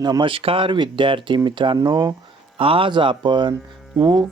नमस्कार विद्यार्थी मित्रांनो आज आपण उ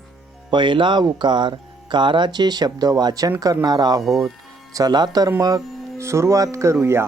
पहिला उकार काराचे शब्द वाचन करणार आहोत. चला तर मग सुरुवात करूया.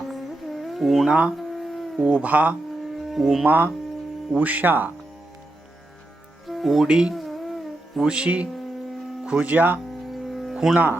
उणा उभा उमा उषा. उडी उशी खुजा खुणा.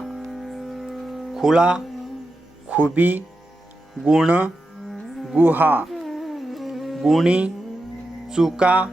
खुळा खुबी गुण गुहा. गुणी चुका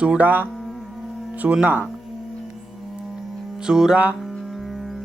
चुडा चुना. चुरा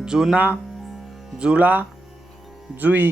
जुना जुळा जुई.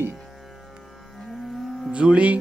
जुळी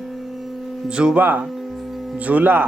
झुबा झुला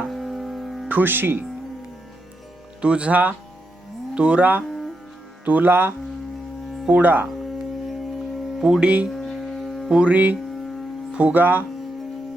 ठुशी. तुझा तुरा तुला पुडा. पुडी पुरी फुगा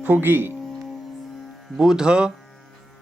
फुगी. बुध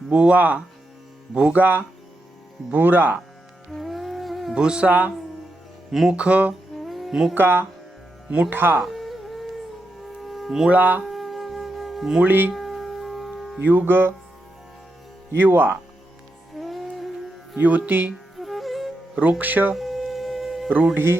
बुवा भुगा भुरा भुसा मुख मुका मुठा मुळा मुळी युग युवा युती वृक्ष रूढी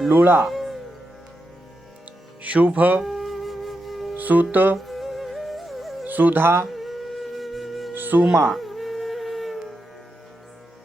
लुळा शुभ सुत सुधा सुमा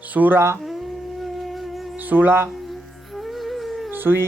सुरा सुळा सुई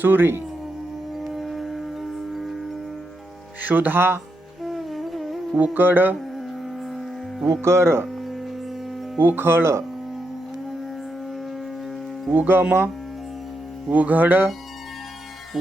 सुरी शुधा उकड उकर उखळ उगम उघड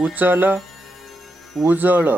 उचल उजळ.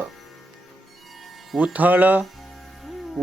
उथळ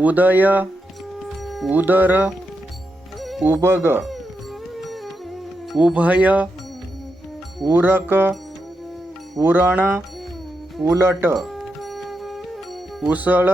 उदय उदर उबग उभय उरक उरण उलट उसळ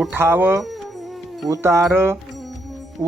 उठाव उतार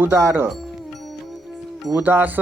उदार उदास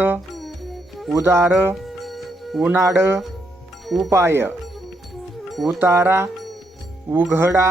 उदार उनाड उपाय उतारा उघडा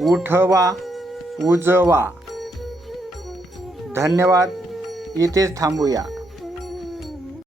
उठवा उजवा. धन्यवाद. इथेच थांबूया.